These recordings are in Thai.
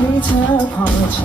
ให้เธอพอใจ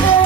เอ๊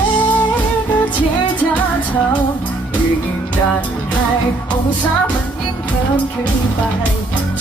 ะที่เธอทำยิ่งดันให้องศามันยิ่งเพิ่มขึ้นไป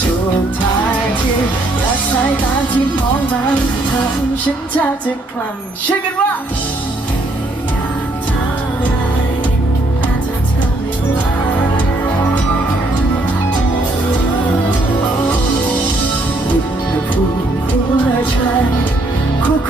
สุดท้ายที่และสายตาที่มองมันทำฉันแทบจะคลั่งเชื่อกันว่า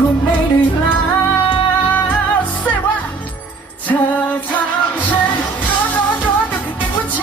วบคุมไม่ได้แล้วเสียว่าเธอทำฉันร้อนร้อนร้อนอยู่ข้างในหัวใจ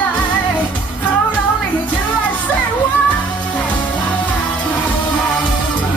เราเราไม่ให้เธอไล่เสียว่า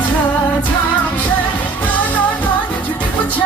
เธอทำฉันร้อนร้อนร้อนอยู่ในหัวใจ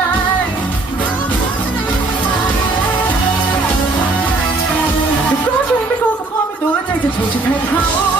จะกลัวใจไม่กลัวกับพ่อไม่ตัวใจจะถูกฉันให้เขา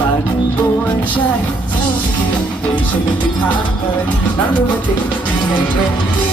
ปั่นป่วนใช่เท่าสกิลดีฉันไม่มีทางเปิน้ำรู้ว่าติดแม่เป็นที่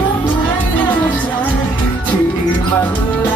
รักไม่ได้ใจที่มันไห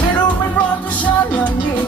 ไม่รู้เป็นเพราะตัวอย่างนี้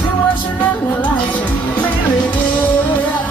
ไม่ว่าฉันนั้นอะไรฉันไม่เลือกพยยา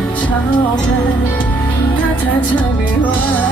มเท่าไหร่ถ้าเธอเธอไม่ไหว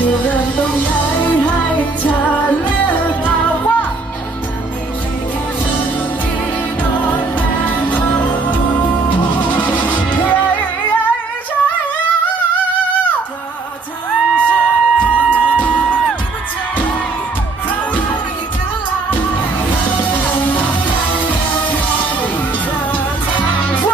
You.